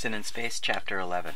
Sin in Space, Chapter 11.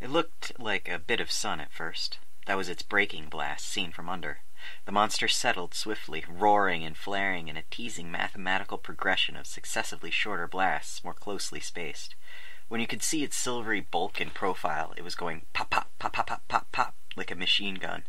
It looked like a bit of sun at first. That was its braking blast, seen from under. The monster settled swiftly, roaring and flaring in a teasing mathematical progression of successively shorter blasts, more closely spaced. When you could see its silvery bulk and profile, it was going pop pop pop pop pop pop pop like a machine gun.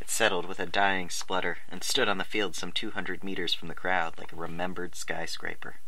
It settled with a dying splutter and stood on the field some two hundred meters from the crowd like a remembered skyscraper.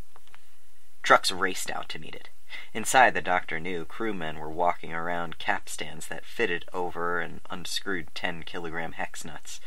Trucks raced out to meet it. Inside, the doctor knew crewmen were walking around capstans that fitted over and unscrewed ten kilogram hex nuts.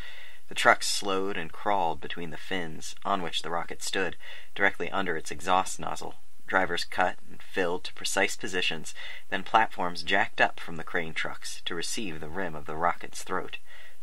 The trucks slowed and crawled between the fins, on which the rocket stood, directly under its exhaust nozzle. Drivers cut and filled to precise positions, then platforms jacked up from the crane trucks to receive the rim of the rocket's throat.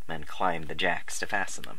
Men climbed the jacks to fasten them.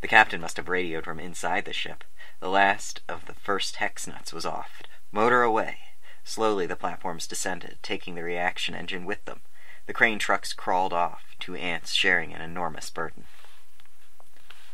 The captain must have radioed from inside the ship. The last of the first hex nuts was off. Motor away. Slowly the platforms descended, taking the reaction engine with them. The crane trucks crawled off, two ants sharing an enormous burden.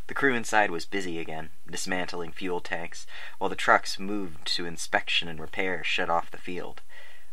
The crew inside was busy again, dismantling fuel tanks, while the trucks moved to inspection and repair shut off the field.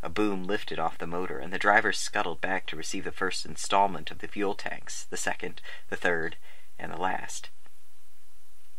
A boom lifted off the motor, and the drivers scuttled back to receive the first installment of the fuel tanks, the second, the third, and the last.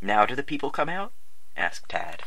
Now do the people come out? Asked Tad.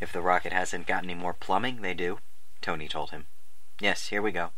If the rocket hasn't got any more plumbing, they do, Tony told him. Yes, here we go.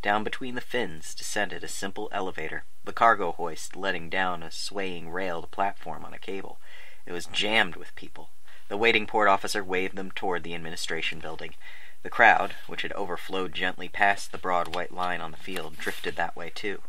Down between the fins descended a simple elevator, the cargo hoist letting down a swaying railed platform on a cable. It was jammed with people. The waiting port officer waved them toward the administration building. The crowd, which had overflowed gently past the broad white line on the field, drifted that way too.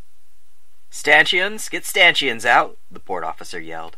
Stanchions! Get stanchions out! the port officer yelled.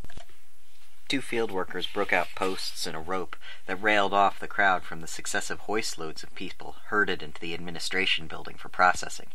Two field workers broke out posts and a rope that railed off the crowd from the successive hoist loads of people herded into the administration building for processing.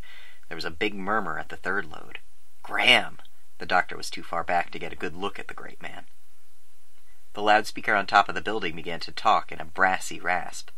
There was a big murmur at the third load. Graham! The doctor was too far back to get a good look at the great man. The loudspeaker on top of the building began to talk in a brassy rasp.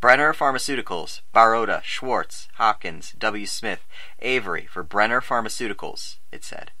Brenner Pharmaceuticals, Baroda, Schwartz, Hopkins, W. Smith, Avery for Brenner Pharmaceuticals, it said.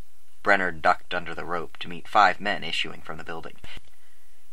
Brenner ducked under the rope to meet five men issuing from the building.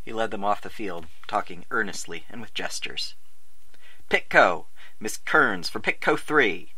He led them off the field, talking earnestly and with gestures. Pitco! Miss Kearns for Pitco 3!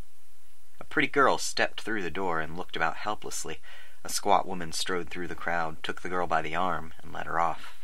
A pretty girl stepped through the door and looked about helplessly. A squat woman strode through the crowd, took the girl by the arm, and led her off.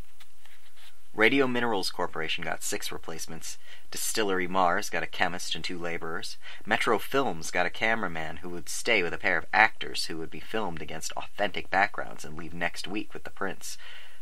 Radio Minerals Corporation got six replacements. Distillery Mars got a chemist and two laborers. Metro Films got a cameraman who would stay with a pair of actors who would be filmed against authentic backgrounds and leave next week with the prince.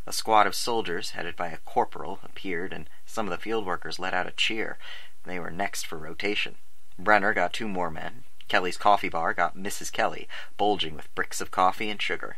A squad of soldiers, headed by a corporal, appeared, and some of the field workers let out a cheer. They were next for rotation. Brenner got two more men. Kelly's coffee bar got Mrs. Kelly, bulging with bricks of coffee and sugar.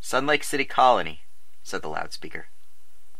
Sun Lake City Colony, said the loudspeaker.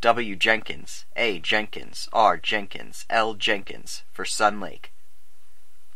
W. Jenkins, A. Jenkins, R. Jenkins, L. Jenkins, for Sun Lake.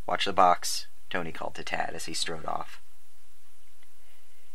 Watch the box, Tony called to Tad as he strode off.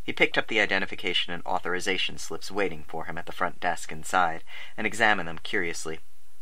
He picked up the identification and authorization slips waiting for him at the front desk inside and examined them curiously.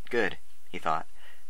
Good, he thought.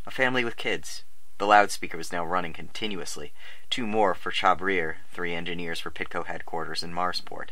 A family with kids. The loudspeaker was now running continuously. Two more for Chabrier, three engineers for Pitco headquarters in Marsport.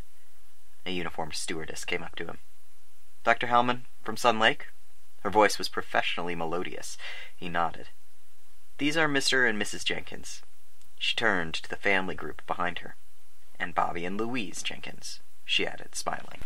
A uniformed stewardess came up to him. Dr. Hellman, from Sun Lake? Her voice was professionally melodious. He nodded. These are Mr. and Mrs. Jenkins. She turned to the family group behind her. And Bobby and Louise Jenkins, she added, smiling.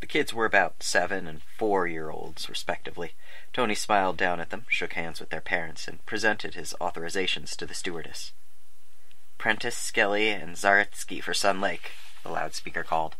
The kids were about seven and four year olds, respectively. Tony smiled down at them, shook hands with their parents, and presented his authorizations to the stewardess. Prentice, Skelly, and Zaretsky for Sun Lake, the loudspeaker called.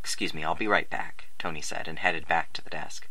Excuse me, I'll be right back, Tony said, and headed back to the desk.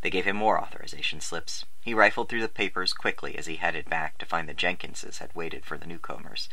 They gave him more authorization slips. He rifled through the papers quickly as he headed back to find the Jenkinses had waited for the newcomers.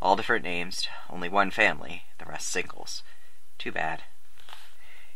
All different names, only one family, the rest singles. Too bad.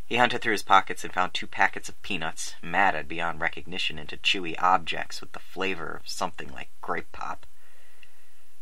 He hunted through his pockets and found two packets of peanuts, matted beyond recognition into chewy objects with the flavor of something like grape pop.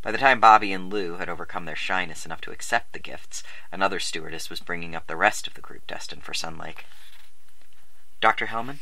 By the time Bobby and Lou had overcome their shyness enough to accept the gifts, another stewardess was bringing up the rest of the group destined for Sun Lake. Dr. Hellman?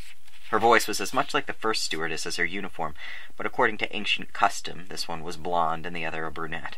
Her voice was as much like the first stewardess as her uniform, but according to ancient custom, this one was blonde and the other a brunette.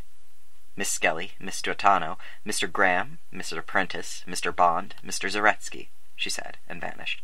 Miss Skelly, Mr. Tano, Mr. Graham, Mr. Prentice, Mr. Bond, Mr. Zaretsky, she said, and vanished.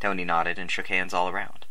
Tony nodded and shook hands all around.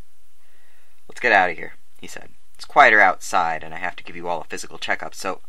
Let's get out of here, he said. It's quieter outside, and I have to give you all a physical checkup, so.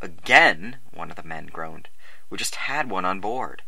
Again? One of the men groaned. We just had one on board.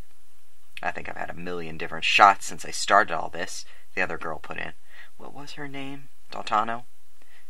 I think I've had a million different shots since I started all this, the other girl put in. What was her name? Daltano?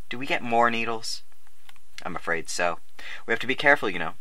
Do we get more needles? I'm afraid so. We have to be careful, you know.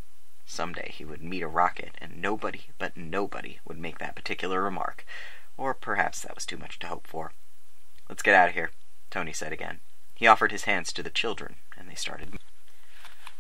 Someday he would meet a rocket, and nobody but nobody would make that particular remark. Or perhaps that was too much to hope for. Let's get out of here, Tony said again. He offered his hands to the children, and they started.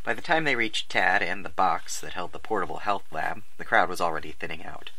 By the time they reached Tad and the box that held the portable health lab, the crowd was already thinning out.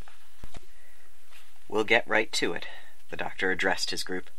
We'll get right to it, the doctor addressed his group.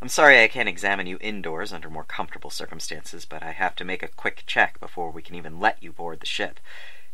I'm sorry I can't examine you indoors under more comfortable circumstances, but I have to make a quick check before we can even let you board the ship.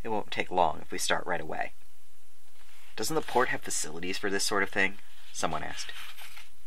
It won't take long if we start right away. Doesn't the port have facilities for this sort of thing? Someone asked.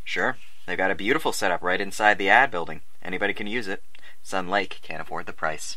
Sure. They've got a beautiful setup right inside the ad building. Anybody can use it. Sun Lake can't afford the price.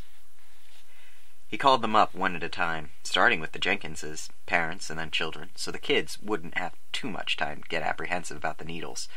He called them up one at a time, starting with the Jenkinses, parents, and then children, so the kids wouldn't have too much time to get apprehensive about the needles.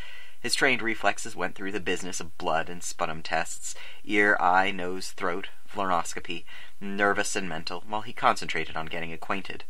His trained reflexes went through the business of blood and sputum tests, ear, eye, nose, throat, fluoroscopy, nervous and mental, while he concentrated on getting acquainted.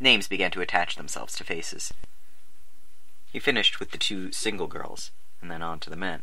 Names began to attach themselves to faces. He finished with the two single girls, and then on to the men.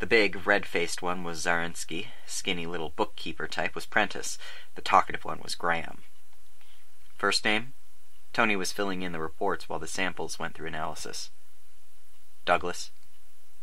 The big, red-faced one was Zarinsky, skinny little bookkeeper type was Prentice, the talkative one was Graham. First name? Tony was filling in the reports while the samples went through analysis. Douglas.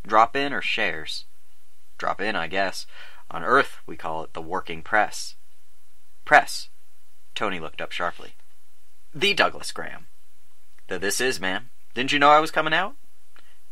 Drop in or shares? Drop in, I guess. On Earth, we call it the working press. Press. Tony looked up sharply. The Douglas Graham. The this is, ma'am. Didn't you know I was coming out?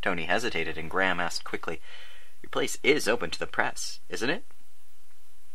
Tony hesitated, and Graham asked quickly, Your place is open to the press, isn't it?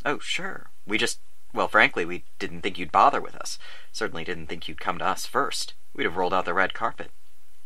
Oh, sure. We just, well, frankly, we didn't think you'd bother with us. Certainly didn't think you'd come to us first. We'd have rolled out the red carpet.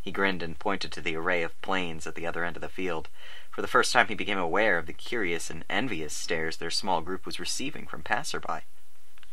He grinned and pointed to the array of planes at the other end of the field. For the first time he became aware of the curious and envious stares their small group was receiving from passerby.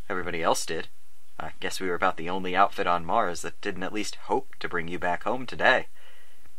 Everybody else did. I guess we were about the only outfit on Mars that didn't at least hope to bring you back home today.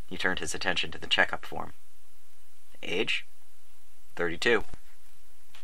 He turned his attention to the checkup form. Age? Thirty-two.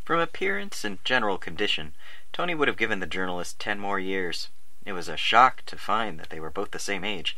From appearance and general condition, Tony would have given the journalist ten more years. It was a shock to find that they were both the same age.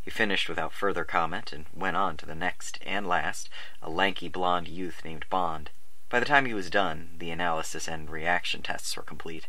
He finished without further comment and went on to the next and last, a lanky blond youth named Bond. By the time he was done, the analysis and reaction tests were complete.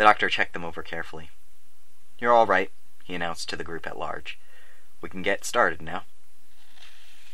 The doctor checked them over carefully. You're all right, he announced to the group at large. We can get started now.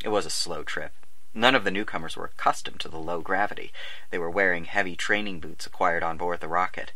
It was a slow trip. None of the newcomers were accustomed to the low gravity. They were wearing heavy training boots acquired on board the rocket,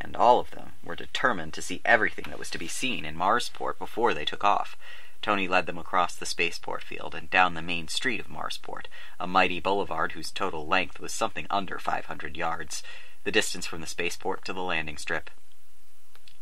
and all of them were determined to see everything that was to be seen in Marsport before they took off. Tony led them across the spaceport field and down the main street of Marsport, a mighty boulevard whose total length was something under 500 yards the distance from the spaceport to the landing strip.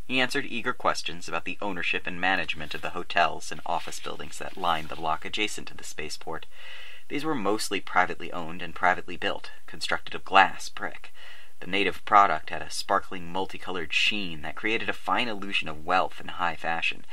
He answered eager questions about the ownership and management of the hotels and office buildings that lined the block adjacent to the spaceport. These were mostly privately owned and privately built, constructed of glass brick. The native product had a sparkling multicolored sheen that created a fine illusion of wealth and high fashion,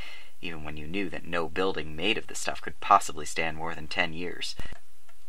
even when you knew that no building made of the stuff could possibly stand more than ten years.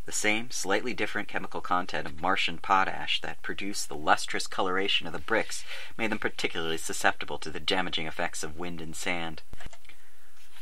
The same, slightly different chemical content of Martian potash that produced the lustrous coloration of the bricks made them particularly susceptible to the damaging effects of wind and sand.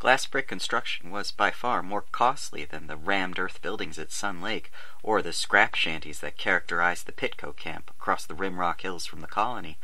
Glass brick construction was by far more costly than the rammed earth buildings at Sun Lake or the scrap shanties that characterized the Pitco camp across the Rimrock Hills from the colony,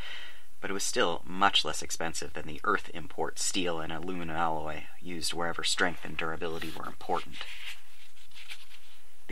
but it was still much less expensive than the earth import steel and aluminum alloy used wherever strength and durability were important.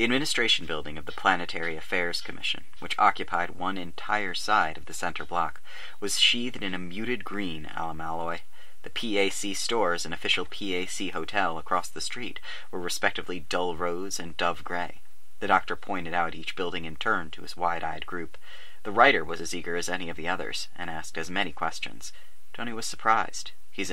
The administration building of the Planetary Affairs Commission, which occupied one entire side of the center block, was sheathed in a muted green alum alloy. The PAC stores and official PAC hotel across the street were respectively dull rose and dove gray. The doctor pointed out each building in turn to his wide-eyed group. The writer was as eager as any of the others, and asked as many questions. Tony was surprised. He's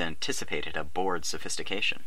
anticipated a bored sophistication.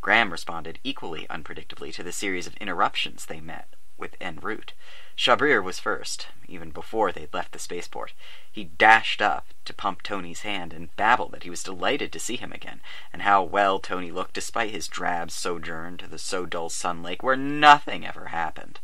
Graham responded equally unpredictably to the series of interruptions they met with en route. Chabrier was first, even before they'd left the spaceport. He dashed up to pump Tony's hand and babble that he was delighted to see him again, and how well Tony looked despite his drab sojourn to the so dull Sun Lake where nothing ever happened.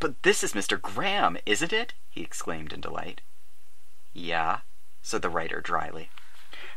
But this is Mr. Graham, isn't it? he exclaimed in delight. Yeah, said the writer dryly.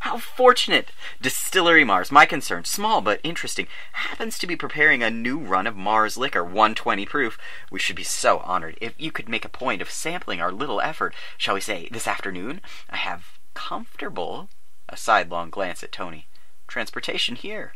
How fortunate! Distillery Mars, my concern, small but interesting, happens to be preparing a new run of Mars liquor, 120 proof. We should be so honored if you could make a point of sampling our little effort, shall we say, this afternoon? I have comfortable, a sidelong glance at Tony, transportation here.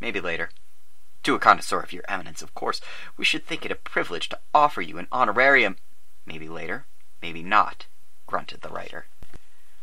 Maybe later. To a connoisseur of your eminence, of course, we should think it a privilege to offer you an honorarium. Maybe later, maybe not, grunted the writer.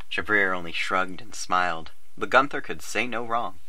Chabrier only shrugged and smiled, but Gunther could say no wrong.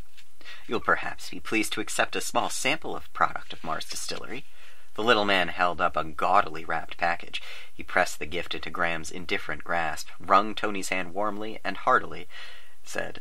You'll perhaps be pleased to accept a small sample of product of Mars Distillery. The little man held up a gaudily wrapped package. He pressed the gift into Graham's indifferent grasp, wrung Tony's hand warmly and heartily, said,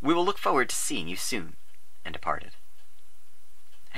We will look forward to seeing you soon, and departed.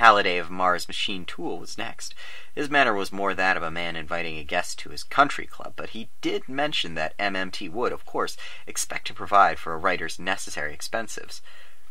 Halliday of Mars Machine Tool was next. His manner was more that of a man inviting a guest to his country club, but he did mention that MMT would, of course, expect to provide for a writer's necessary expenses.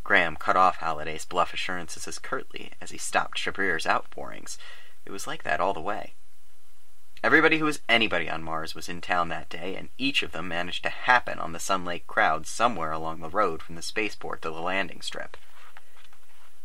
Graham cut off Halliday's bluff assurances as curtly as he stopped Chabrier's outpourings. It was like that all the way. Everybody who was anybody on Mars was in town that day, and each of them managed to happen on the Sun Lake crowd somewhere along the road from the spaceport to the landing strip.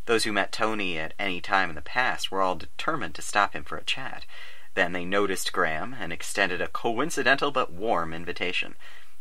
Those who met Tony at any time in the past were all determined to stop him for a chat. Then they noticed Graham and extended a coincidental but warm invitation.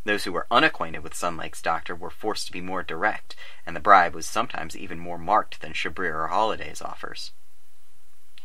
Those who were unacquainted with Sun Lake's doctor were forced to be more direct, and the bribe was sometimes even more marked than Chabrier or Halliday's offers.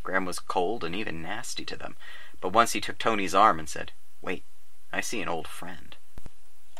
Graham was cold and even nasty to them, but once he took Tony's arm and said, Wait, I see an old friend.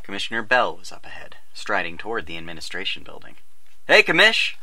Commissioner Bell was up ahead, striding toward the administration building. Hey, Commish!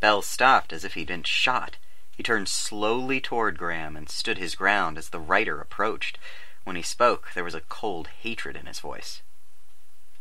Bell stopped as if he'd been shot. He turned slowly toward Graham and stood his ground as the writer approached. When he spoke, there was a cold hatred in his voice.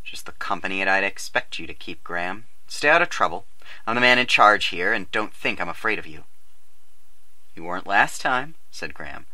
Just the company that I'd expect you to keep, Graham. Stay out of trouble. I'm the man in charge here, and don't think I'm afraid of you. You weren't last time, said Graham.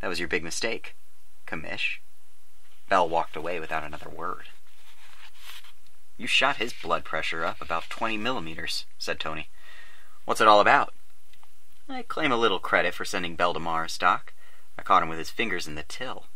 That was your big mistake. Commish. Bell walked away without another word. You shot his blood pressure up about twenty millimeters, said Tony. What's it all about? I claim a little credit for sending Bell to Mars, Doc. I caught him with his fingers in the till.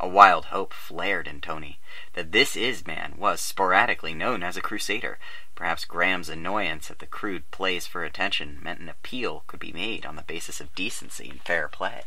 A wild hope flared in Tony that this is man was sporadically known as a crusader. Perhaps Graham's annoyance at the crude plays for attention meant an appeal could be made on the basis of decency and fair play.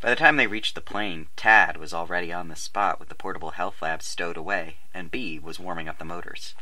By the time they reached the plane, Tad was already on the spot with the portable health lab stowed away, and B was warming up the motors.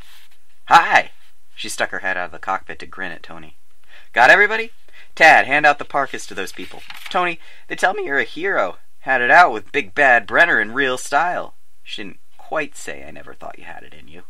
Hi! She stuck her head out of the cockpit to grin at Tony. Got everybody? Tad, hand out the parkas to those people. Tony, they tell me you're a hero. Had it out with Big Bad Brenner in real style. She didn't quite say I never thought you had it in you.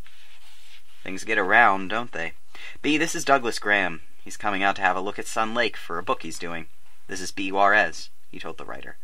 Things get around, don't they? B, this is Douglas Graham. He's coming out to have a look at Sun Lake for a book he's doing. This is B. Juarez, he told the writer.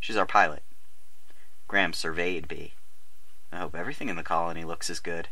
She's our pilot. Graham surveyed B. I hope everything in the colony looks as good.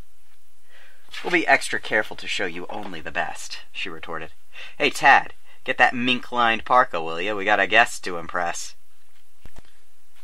We'll be extra careful to show you only the best, she retorted. Hey, Tad, get that mink-lined parka, will you? We got a guest to impress.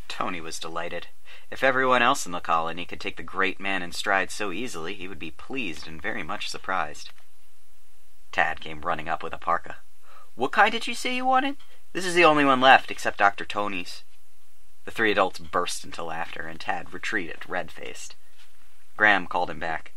Tony was delighted. If everyone else in the colony could take the great man in stride so easily, he would be pleased and very much surprised. Tad came running up with a parka. What kind did you say you wanted? This is the only one left, except Dr. Tony's. The three adults burst into laughter, and Tad retreated, red-faced. Graham called him back.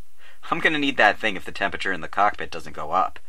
I'm going to need that thing if the temperature in the cockpit doesn't go up.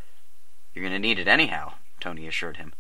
You're going to need it anyhow, Tony assured him.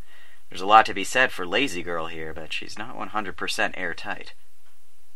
There's a lot to be said for Lazy Girl here, but she's not 100% airtight.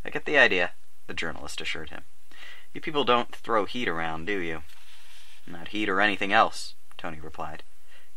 I get the idea, the journalist assured him. You people don't throw heat around, do you? Not heat or anything else, Tony replied.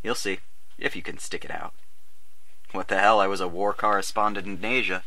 You'll see, if you can stick it out. What the hell, I was a war correspondent in Asia.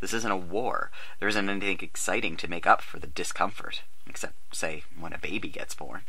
This isn't a war. There isn't anything exciting to make up for the discomfort. Except, say, when a baby gets born.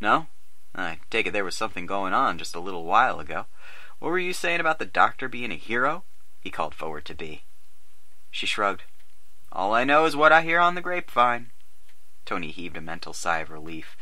No? I take it there was something going on just a little while ago. What were you saying about the doctor being a hero? He called forward to B. She shrugged. All I know is what I hear on the grapevine. Tony heaved a mental sigh of relief.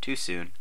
Too soon.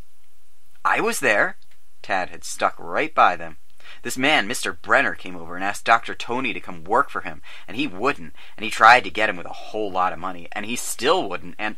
I was there. Tad had stuck right by them. This man, Mr. Brenner, came over and asked Dr. Tony to come work for him, and he wouldn't, and he tried to get him with a whole lot of money, and he still wouldn't, and.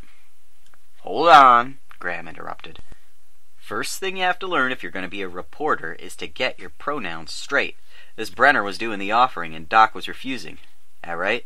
Hold on, Graham interrupted. First thing you have to learn if you're going to be a reporter is to get your pronouns straight. This Brenner was doing the offering, and Doc was refusing. That right?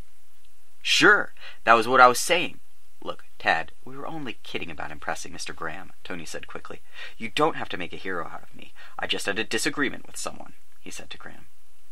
Sure, that was what I was saying. Look, Tad, we were only kidding about impressing Mr. Graham, Tony said quickly. You don't have to make a hero out of me. I just had a disagreement with someone, he said to Graham.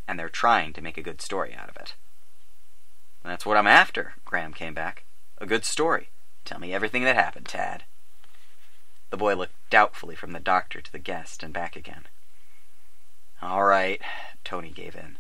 And they're trying to make a good story out of it. That's what I'm after, Graham came back. A good story. Tell me everything that happened, Tad. The boy looked doubtfully from the doctor to the guest and back again. All right, Tony gave in.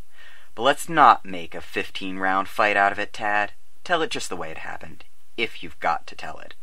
But let's not make a 15 round fight out of it, Tad. Tell it just the way it happened, if you've got to tell it.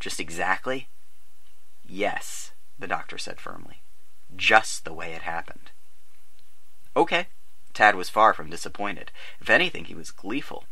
Just exactly? Yes, the doctor said firmly. Just the way it happened. Okay. Tad was far from disappointed. If anything, he was gleeful.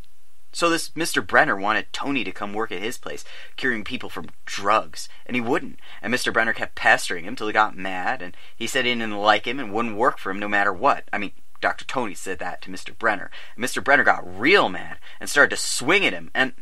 So this Mr. Brenner wanted Tony to come work at his place, curing people from drugs, and he wouldn't. And Mr. Brenner kept pestering him till he got mad, and he said he didn't like him and wouldn't work for him no matter what. I mean, Dr. Tony said that to Mr. Brenner. And Mr. Brenner got real mad and started to swing at him, and...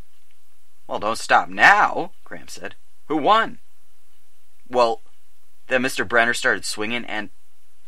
Well, don't stop now, Graham said. Who won? Well, then Mr. Brenner started swinging, and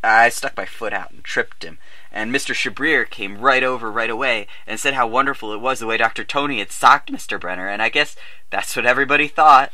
I stuck my foot out and tripped him. And Mr. Chabrier came right over right away and said how wonderful it was the way Dr. Tony had socked Mr. Brenner, and I guess that's what everybody thought.